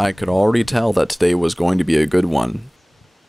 I could already tell that today was going to be a good one.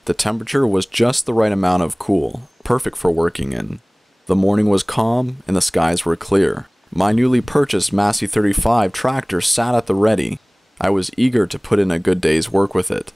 The temperature was just the right amount of cool, perfect for working in. The morning was calm and the skies were clear. My newly purchased Massey 35 tractor sat at the ready. I was eager to put in a good day's work with it.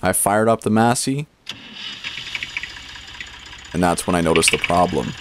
I fired up the Massey, and that's when I noticed the problem.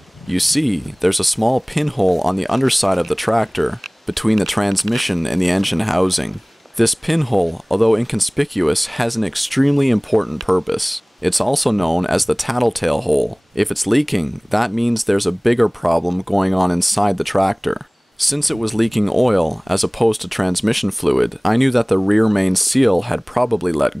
You see, there's a small pinhole on the underside of the tractor, between the transmission and the engine housing. This pinhole, although inconspicuous, has an extremely important purpose. It's also known as the tattletale hole. If it's leaking, that means there's a bigger problem going on inside the tractor. Since it was leaking oil, as opposed to transmission fluid, I knew that the rear main seal had probably let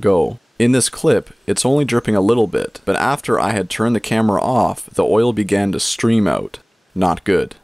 go. In this clip, it's only dripping a little bit, but after I had turned the camera off, the oil began to stream out. Not good.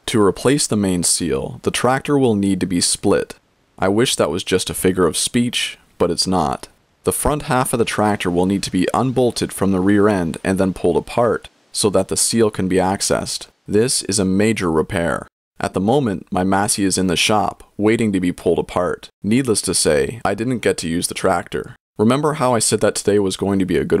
To replace the main seal, the tractor will need to be split. I wish that was just a figure of speech, but it's not. The front half of the tractor will need to be unbolted from the rear end and then pulled apart, so that the seal can be accessed. This is a major repair. At the moment, my Massey is in the shop, waiting to be pulled apart. Needless to say, I didn't get to use the tractor. Remember how I said that today was going to be a good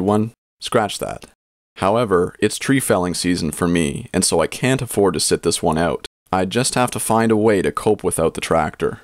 one? Scratch that. However, it's tree felling season for me, and so I can't afford to sit this one out. I just have to find a way to cope without the tractor.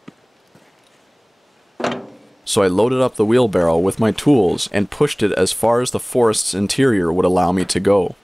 So I loaded up the wheelbarrow with my tools and pushed it as far as the forest's interior would allow me to go.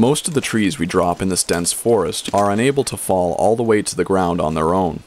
Most of the trees we drop in this dense forest are unable to fall all the way to the ground on their own.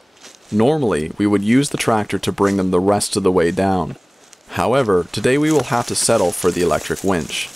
Normally, we would use the tractor to bring them the rest of the way down. However, today we will have to settle for the electric winch.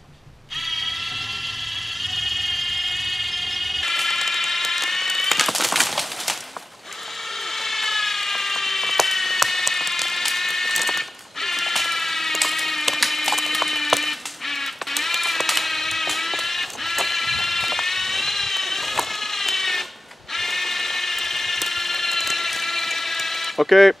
Okay.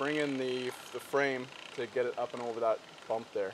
Bring in the, the frame to get it up and over that bump there.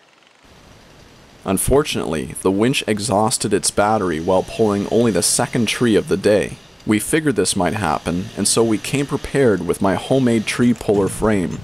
Unfortunately, the winch exhausted its battery while pulling only the second tree of the day. We figured this might happen, and so we came prepared with my homemade tree puller frame.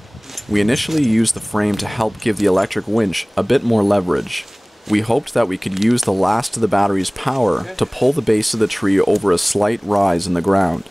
We initially used the frame to help give the electric winch a bit more leverage. We hoped that we could use the last of the battery's power to pull the base of the tree over a slight rise in the ground.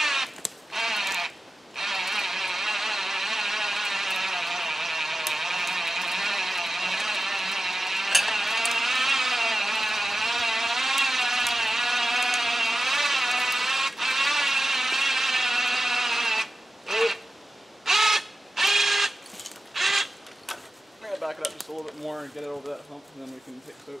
I'm gonna back it up just a little bit more and get it over that hump, and then we can take it out.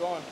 Going.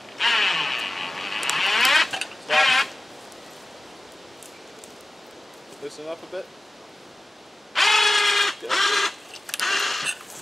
Loosen up a bit.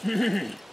Mm-hmm.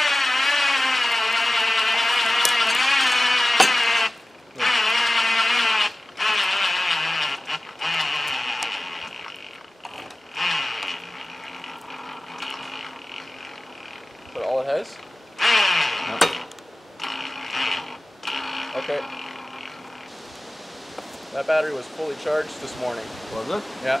battery was fully charged this morning. Was it? Yeah.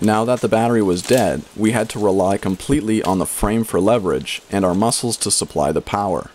Now that the battery was dead, we had to rely completely on the frame for leverage and our muscles to supply the power.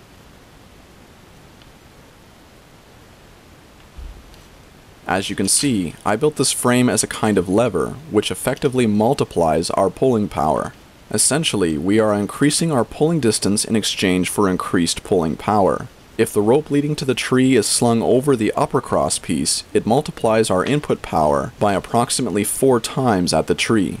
As you can see, I built this frame as a kind of lever, which effectively multiplies our pulling power. Essentially, we are increasing our pulling distance in exchange for increased pulling power. If the rope leading to the tree is slung over the upper cross piece, it multiplies our input power by approximately 4 times at the tree.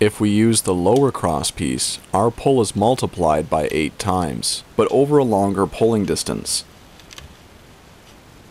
If we use the lower cross piece, our pull is multiplied by 8 times, but over a longer pulling distance.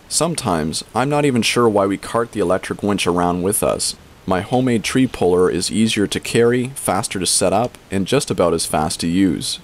Sometimes, I'm not even sure why we cart the electric winch around with us. My homemade tree puller is easier to carry, faster to set up, and just about as fast to use.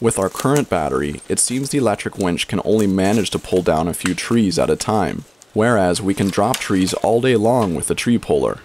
With our current battery, it seems the electric winch can only manage to pull down a few trees at a time, whereas we can drop trees all day long with the tree puller.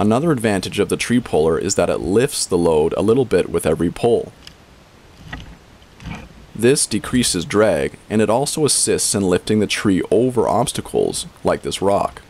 Another advantage of the tree puller is that it lifts the load a little bit with every pull. This decreases drag, and it also assists in lifting the tree over obstacles, like this rock.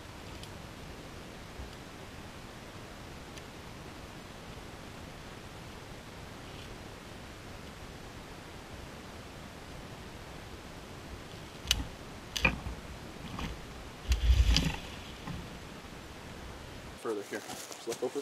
Further here. Just look over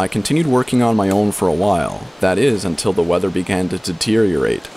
I continued working on my own for a while, that is, until the weather began to deteriorate.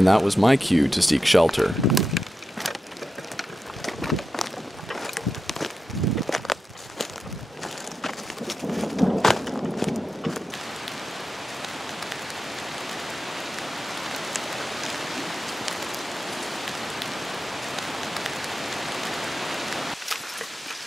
And that was my cue to seek shelter.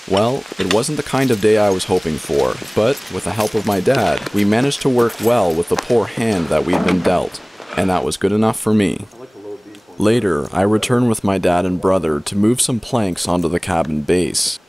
Well, it wasn't the kind of day I was hoping for, but with the help of my dad, we managed to work well with the poor hand that we'd been dealt, and that was good enough for me. Later, I returned with my dad and brother to move some planks onto the cabin base.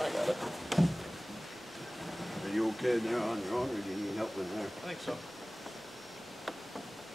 I got it. Are you okay there on your own, or do you need help in there? I think so.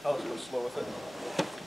I'll just go slow with it.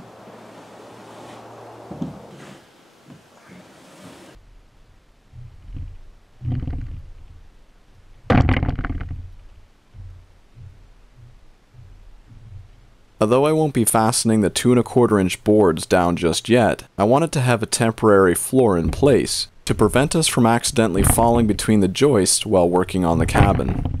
Although I won't be fastening the two and a quarter inch boards down just yet, I wanted to have a temporary floor in place to prevent us from accidentally falling between the joists while working on the cabin.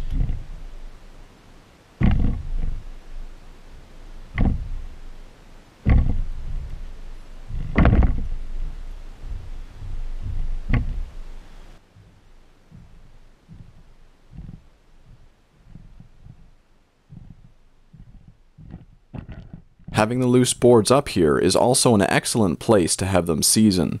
Having the loose boards up here is also an excellent place to have them season.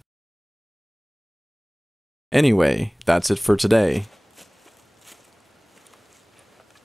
Anyway, that's it for today.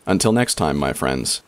Until next time, my friends.